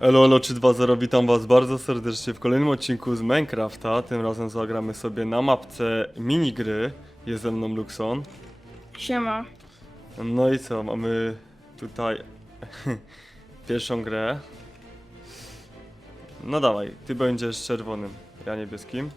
Elo, elo, 320, witam was bardzo serdecznie w kolejnym odcinku z Minecrafta. Tym razem zagramy sobie na mapce minigry. Jest ze mną Luxon. Siema. No i co, mamy tutaj pierwszą grę. No dawaj, ty będziesz czerwonym, ja niebieskim.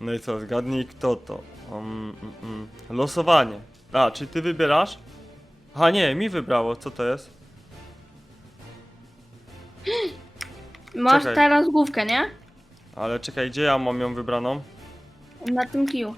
No i co, zgadnij kto to. Um, mm, mm. Losowanie. A, czy ty wybierasz? A nie, mi wybrało, co to jest? Masz Czekaj. teraz główkę, nie? Ale czekaj, gdzie ja mam ją wybraną? Na tym kiju.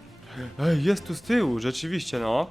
Ej, jest tu z tyłu, rzeczywiście no.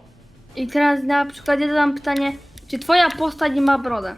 I teraz na przykład ja zadam pytanie, czy twoja postać ma brodę?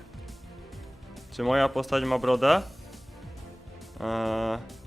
Czy moja postać ma brodę? Eee...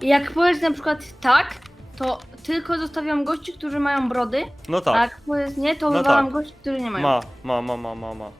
Jak powiesz na przykład tak, to tylko zostawiam gości, którzy mają brody, No a tak, jak powiesz nie, to No wywalam tak. gości, którzy nie mają. ma, ma, ma, ma, ma, ma.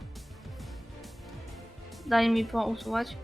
Daj mi pousuwać.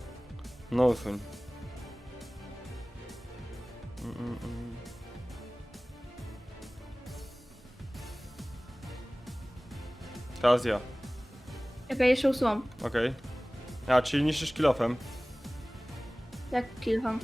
No usuń. Mm, mm, mm. Teraz ja, Czekaj, jeszcze usuwam. okej. A, czyli niszczysz kilofem. Jak kilkam.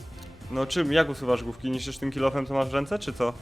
No czym, jak usuwasz główki? Niszczysz tym kilofem, co masz w ręce, czy co?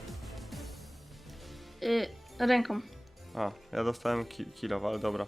Y, ręką. A, ja dostałem ki kilof, ale dobra.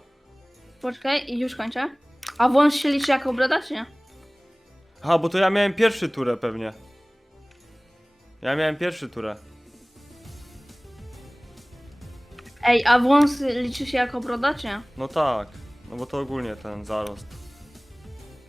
Poczekaj i już kończę. A wąż się liczy jako broda, czy nie? A, bo to ja miałem pierwszy turę pewnie. Ja miałem pierwszy turę. Ej, a wąs liczy się jako broda, czy nie? No tak, no bo to ogólnie ten zarost.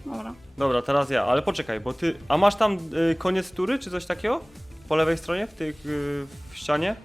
Dobra. Dobra, teraz ja, ale poczekaj, bo ty. A masz tam y, koniec tury, czy coś takiego? Po lewej stronie, w tych. Y, w ścianie?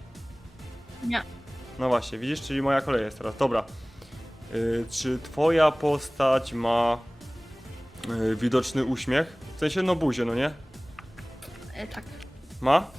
Nie. No właśnie, widzisz, czyli moja kolej jest teraz. Dobra. Y, czy twoja postać ma y, widoczny uśmiech? W sensie, no buzię, no nie? E, tak. Ma?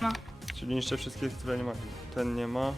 Ma. Czyli jeszcze wszystkie, które nie ma. Ten nie ma.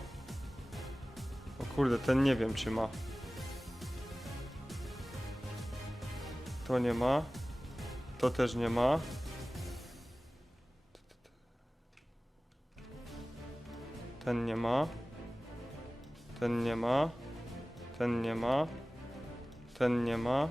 O kurde, ten nie wiem czy ma. To nie ma. To też nie ma. Ten nie ma. Ten nie ma. Ten nie ma. Ten nie ma.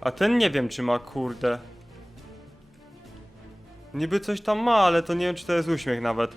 A ten nie wiem czy ma, kurde. Niby coś tam ma, ale to nie wiem, czy to jest uśmiech nawet.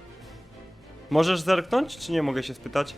Możesz zerknąć, czy nie mogę się spytać?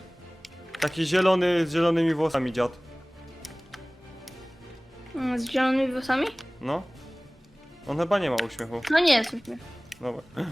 Taki zielony, z zielonymi włosami dziad. Mm, Z zielonymi włosami? No. On chyba nie ma uśmiechu. No nie jest uśmiech. Dobra.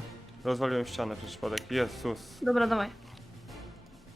Rozwaliłem ścianę przez przypadek. Jezus. Dobra, dawaj.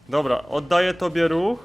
Dobra, oddaję tobie ruch.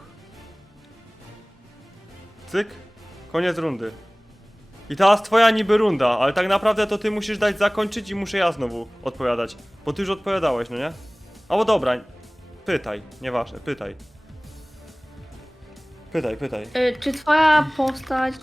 Cyk. Koniec rundy. I teraz twoja niby runda, ale tak naprawdę to ty musisz dać zakończyć i muszę ja znowu odpowiadać. Bo ty już odpowiadałeś, no nie? Albo dobra. Pytaj, nieważne, pytaj. Pytaj, pytaj. Y, czy twoja postać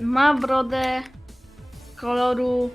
ma brodę koloru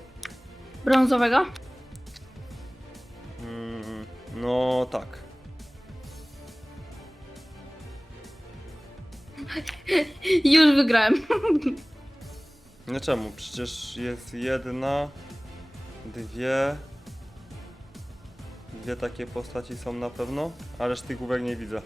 brązowego? Mm, no tak. Już wygrałem. No czemu? Przecież jest jedna, dwie. Dwie takie postaci są na pewno, ale tych główek nie widzę.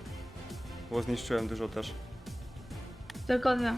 Bo zniszczyłem dużo też. Tylko dwie.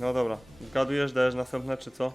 No dobra, zgadujesz, dajesz następne, czy co?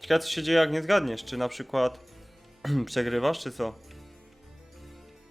Ciekawe co się dzieje jak nie zgadniesz, czy na przykład przegrywasz, czy co?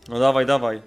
No dawaj, dawaj.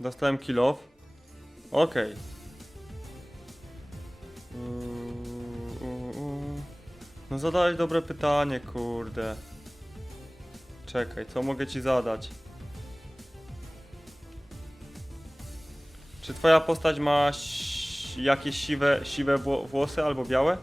Dostałem kill off. Okej. Uuu. No zadałeś dobre pytanie, kurde. Czekaj, co mogę ci zadać? Czy twoja postać ma jakieś siwe, siwe wło- włosy albo białe?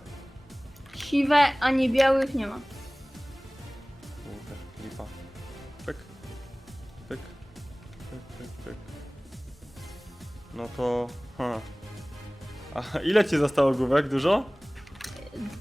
Siwe, a nie białych nie ma. Kurde, lipa. Pyk. Pyk. Pyk, pyk, pyk. No to... Ha. A ile ci zostało główek? Dużo?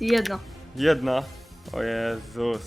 Jedno. Jedna. O Jezus.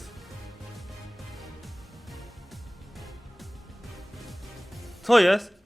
Co jest?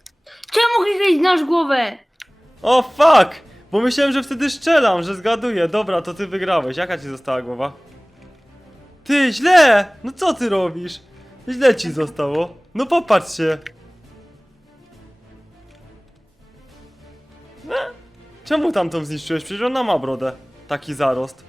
Czemu klikać znasz głowę? O fuck! Bo myślałem, że wtedy strzelam, że zgaduję. Dobra, to ty wygrałeś. Jaka ci została głowa? Ty, źle! No co ty robisz? Źle ci zostało. No popatrz się. No, Czemu tam tą zniszczyłeś? Przecież ona ma brodę. Taki zarost.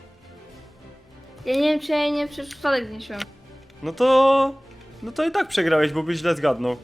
Ja nie wiem, czy ja jej nie przez przypadek zniszczyłem. No to... No to i tak przegrałeś, bo byś źle zgadnął.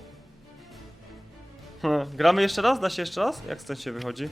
Gramy jeszcze raz? Da się jeszcze raz? Jak stąd się wychodzi?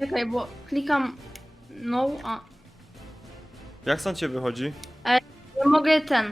Czekaj, bo klikam no, a Jak stąd się wychodzi? ja mogę ten,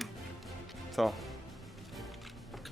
Co?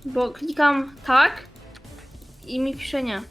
bo klikam tak i mi pisze nie.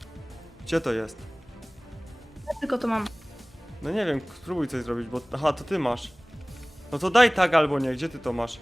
Gdzie to jest? Ja tylko to mam. No nie wiem, spróbuj coś zrobić, bo... Aha, to ty masz. No to daj tak albo nie, gdzie ty to masz?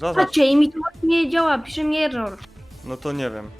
Zaznacz. Patrzcie, i mi to nie działa, pisze mi error. No to nie wiem.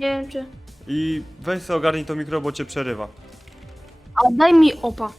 Nie wiem czy... I weź sobie ogarnij to mikro, bo cię przerywa. A daj mi opa.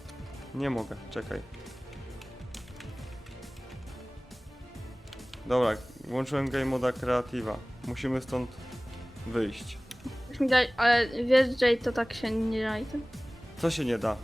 Nie mogę, czekaj. Dobra, włączyłem game moda kreatywa. Musimy stąd wyjść. Już mi daj, ale wiesz, że to tak się nie da i. Co się nie da?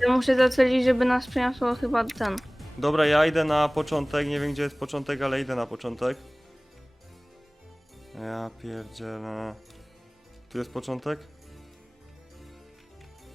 Ja muszę zacelić, żeby nas przeniosło chyba ten. Dobra, ja idę na początek, nie wiem gdzie jest początek, ale idę na początek. Ja pierdzielę. Tu jest początek?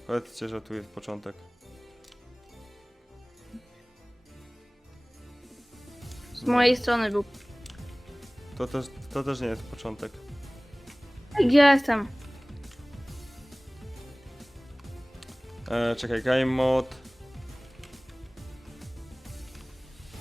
Powiedzcie, że tu jest początek. Z mojej strony był. To też, to też nie jest początek. Gdzie ja jestem? E, czekaj, game mod.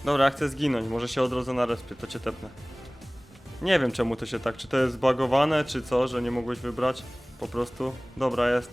Dobra, chcę zginąć, może się odrodzę na respie, to cię tepnę. Nie wiem czemu to się tak, czy to jest zbagowane, czy co, że nie mogłeś wybrać, po prostu. Dobra, jest.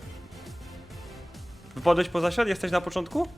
Wypadłeś poza świat? Jesteś na początku?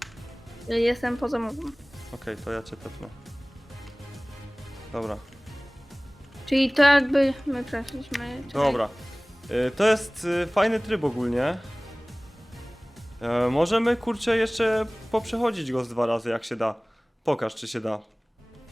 Jestem poza mową. Okej, to ja cię tepnę. Dobra, Czyli to jakby my przeszliśmy. Czekaj. dobra. Y, to jest y, fajny tryb ogólnie. E, możemy, kurczę, jeszcze poprzechodzić go z dwa razy, jak się da. Pokaż, czy się da.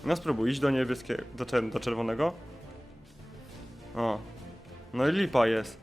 No spróbuj, iść do niebieskiego, do, czer- do czerwonego. O. No i lipa jest.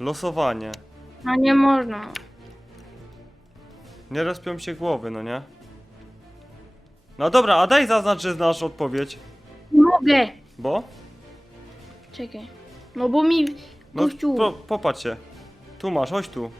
Losowanie. No nie można. Nie rozpią się głowy, no nie? No dobra, a daj zaznacz, że znasz odpowiedź. Nie mogę! Bo? Czekaj. No bo mi No, gościu. po, popatrz się. Tu masz, chodź tu.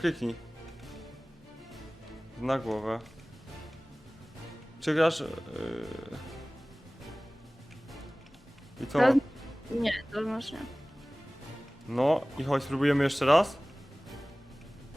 Kliknij. Na głowę. Czy grasz... Yy... I co? Teraz- Nie, to znaczy nie. No i chodź, spróbujemy jeszcze raz.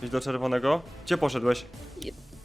Idź do czerwonego. Gdzie poszedłeś?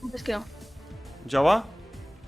Wszystkiego. Działa?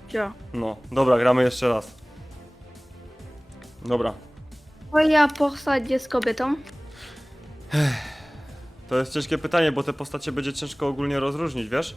Działa. No, dobra, gramy jeszcze raz. Dobra. Twoja postać jest kobietą? To jest ciężkie pytanie, bo te postacie będzie ciężko ogólnie rozróżnić, wiesz?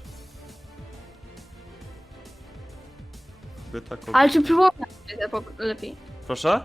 Kobieta, kobieta. Ale czy kobietę po- lepiej? Proszę?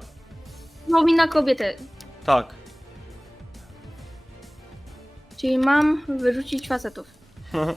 Przypomina kobietę. Tak. Czyli mam wyrzucić facetów.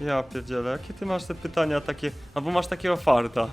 Ja pierdzielę, jakie ty masz te pytania takie... Albo masz takiego farta.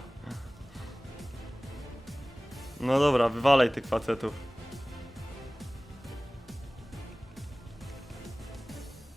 No dobra, wywalaj tych facetów.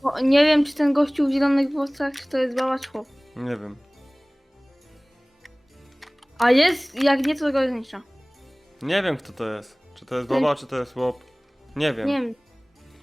Bo nie wiem, czy ten gościu w zielonych włosach to jest baba czy chłop. Nie wiem. A jest? Jak nie, to go zniszczę. Nie wiem kto to jest. Czy to jest baba, czy to jest łop. Nie wiem. Nie wiem.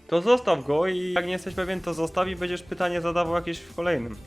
To zostaw go i jak nie jesteś pewien, to zostaw i będziesz pytanie zadawał jakieś w kolejnym.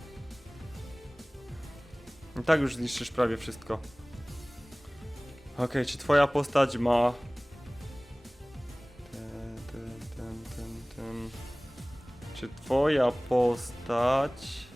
I tak już zniszczysz prawie wszystko. Okej, czy twoja postać ma... Ten, ten, ten, ten, ten. Czy twoja postać...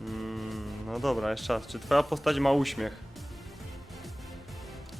Mm, no dobra, jeszcze raz. Czy twoja postać ma uśmiech?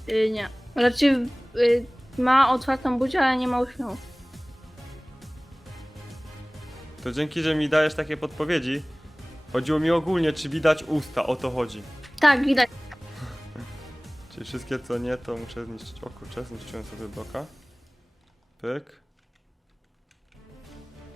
Y, nie. Znaczy y, ma otwartą buzię, ale nie ma uśmiechu. To dzięki, że mi dajesz takie podpowiedzi. Chodziło mi ogólnie, czy widać usta, o to chodzi. Tak, widać. Czyli wszystkie co nie, to muszę zniszczyć. O kurczę, zniszczyłem sobie bloka. Pyk.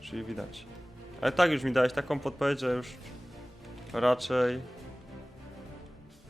Czyli widać. Ale tak już mi dałeś taką podpowiedź, że już raczej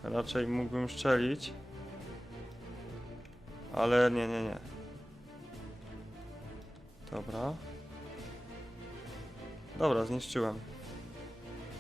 raczej mógłbym szczelić. Ale nie, nie, nie. Dobra. Dobra, zniszczyłem.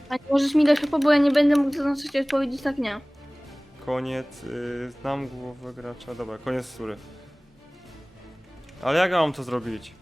A nie możesz mi dać bo ja nie będę mógł zaznaczyć odpowiedzi tak nie. Koniec, y, znam głowę gracza, dobra, koniec tury. Ale jak ja mam to zrobić?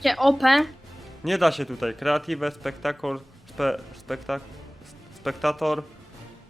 Gdzie OP, Nie da się tutaj. Creative, Spectacle, spe, spektak, Spectator,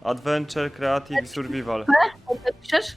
Adventure, Creative i Survival. OP piszesz?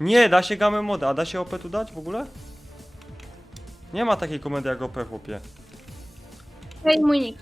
Nie, da się gamę moda. A da się OP tu dać w ogóle? Nie ma takiej komendy jak OP, chłopie. Hej, mój nick.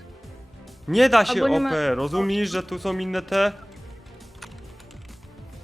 Nie da się Albo nie OP, ma- rozumiesz, że tu są inne te?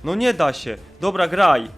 No nie da się. Dobra, graj.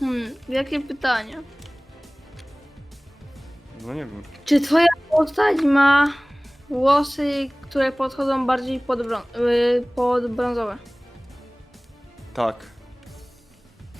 Hmm, jakie pytanie? No nie wiem. Czy twoja postać ma włosy, które podchodzą bardziej pod, brą- y, pod brązowe? Tak.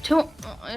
Czemu? o,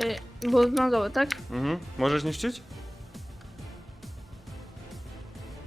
Y, bo brązowe, tak? Mhm. Możesz niszczyć?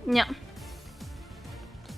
Nie.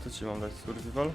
Co ci mam dać? Survival?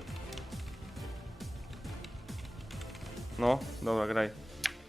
No, dobra, graj.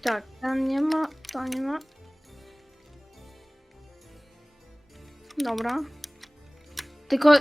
Tak, ten nie ma, to nie ma. Dobra. Tylko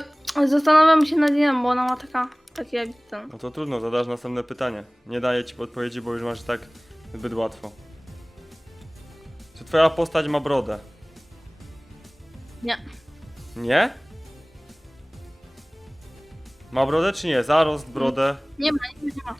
zastanawiam się nad jednym, bo ona ma taka, takie jak ten. No to trudno, zadasz następne pytanie. Nie daję ci podpowiedzi, bo już masz tak zbyt łatwo. Twoja postać ma brodę? Nie. Nie? Ma brodę czy nie? Zarost, brodę. Nie ma, nie ma.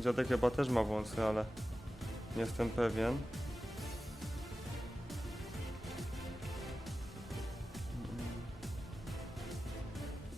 Dziadek chyba też ma wąsy, ale nie jestem pewien.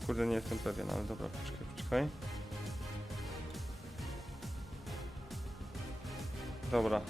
Kurde, nie jestem pewien, ale dobra, poczekaj, poczekaj. Dobra.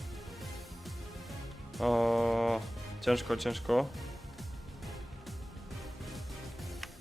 O, ciężko, ciężko.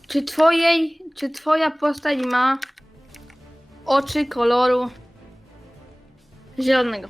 Czy twojej, czy twoja postać ma oczy koloru zielonego?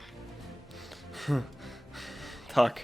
Tak.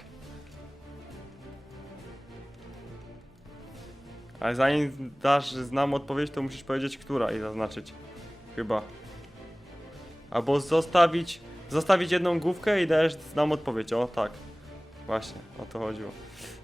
Ale zanim dasz, znam odpowiedź, to musisz powiedzieć, która i zaznaczyć. Chyba. Albo zostawić, zostawić jedną główkę i dajesz, znam odpowiedź. O, tak. Właśnie, o to chodziło.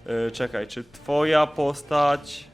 Yy, czekaj, czy twoja postać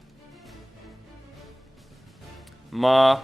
ma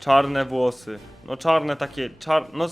czarne włosy? No czarne takie, czar, no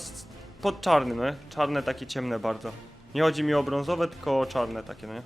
pod czarnym, no nie? Czarne takie ciemne bardzo. Nie chodzi mi o brązowe, tylko o czarne takie, no nie?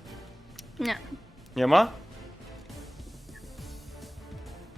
Nie, Nie ma?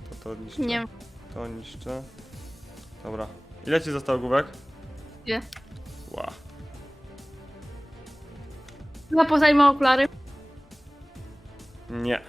To to niszczę. nie. To niszczę. Dobra. Ile ci zostało główek? Gdzie? Ła. Postać ma okulary? Nie.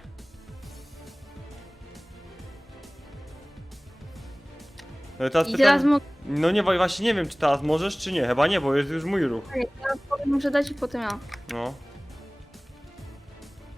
No i teraz I teraz pytam... mogę, No nie, wa- właśnie nie wiem, czy teraz możesz, czy nie. Chyba nie, bo jest już mój ruch. teraz powiem, muszę dać i potem ja. No.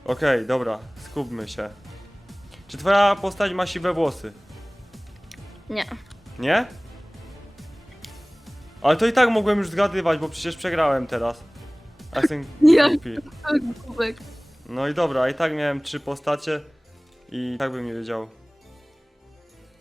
Okej, dobra. Skupmy się. Czy twoja postać ma siwe włosy? Nie. Nie? Ale to i tak mogłem już zgadywać, bo przecież przegrałem teraz. A jestem Ja- głupi. Kubek. No i dobra, a i tak miałem trzy postacie i tak bym nie wiedział.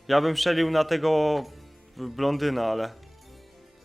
Ja bym szelił na tego blondyna, ale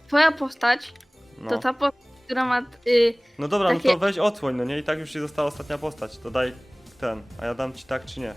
Twoja postać no. to ta postać, która ma y, No dobra, no takie- to weź odsłoń, no nie? I tak już ci została ostatnia postać, to daj ten, a ja dam ci tak czy nie.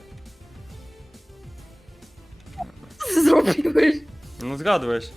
zrobiłeś. No zgadłeś.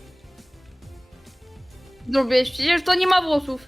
Zrobiłeś, przecież to nie ma włosów.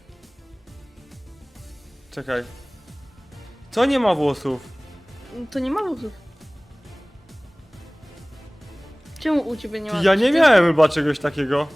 Czekaj. Co nie ma włosów? To nie ma włosów. Czemu u ciebie nie ma? Ja nie miałem chyba czegoś takiego.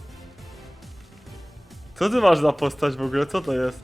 Co ty masz za postać w ogóle? Co to jest?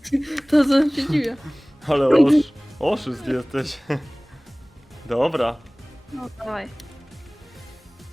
To co się dziwię. Ale osz... oszust jesteś. Dobra. No dawaj.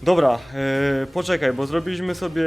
Dobra, yy, poczekaj, bo zrobiliśmy sobie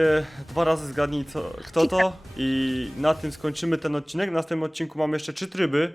dwa razy zgadnij co, kto to i na tym skończymy ten odcinek. W następnym odcinku mamy jeszcze trzy tryby,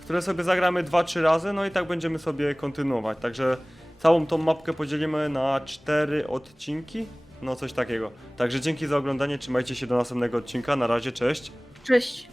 które sobie zagramy dwa, trzy razy, no i tak będziemy sobie kontynuować. Także całą tą mapkę podzielimy na cztery odcinki, no coś takiego. Także dzięki za oglądanie, trzymajcie się do następnego odcinka, na razie, cześć. Cześć.